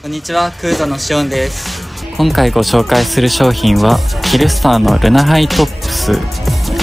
こんにちは、クーザのシオンです。今回ご紹介する商品はキルスターのルナハイトップス。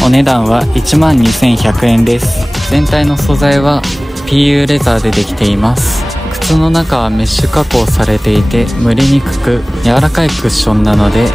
お値段は12,100円です。全体の素材は PU レザーでできています。靴の中はメッシュ加工されていて蒸れにくく柔らかいクッションなので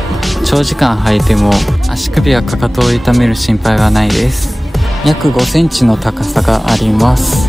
長時間履いても足首やかかとを痛める心配はないです。約5センチの高さがあります。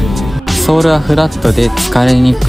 ソールはフラットで疲れにくく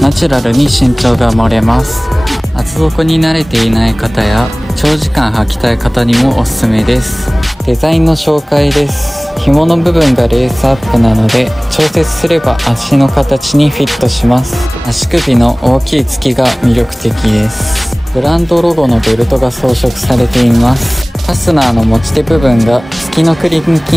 ナチュラルに身長が盛れます。厚底に慣れていない方や長時間履きたい方にもおすすめです。デザインの紹介です。紐の部分がレースアップなので調節すれば足の形にフィットします。足首の大きい突きが魅力的です。ブランドロゴのベルトが装飾されています。ファスナーの持ち手部分が月のくり抜き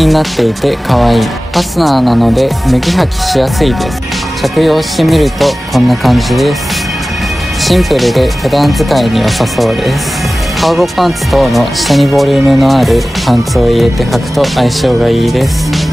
になっていて可愛い。ファスナーなので脱ぎ履きしやすいです。着用してみるとこんな感じです。シンプルで普段使いに良さそうです。カーゴパンツ等の下にボリュームのあるパンツを入れて履くと相性がいいです。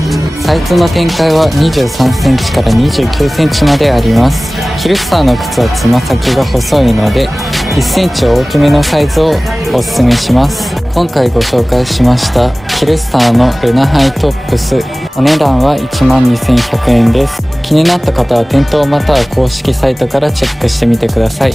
サイズの展開は 23cm から 29cm まであります。キルスターの靴はつま先が細いので 1cm 大きめのサイズをおすすめします。今回ご紹介しましたキルスターのルナハイトップス。お値段は12,100円です。気になった方は店頭または公式サイトからチェックしてみてください。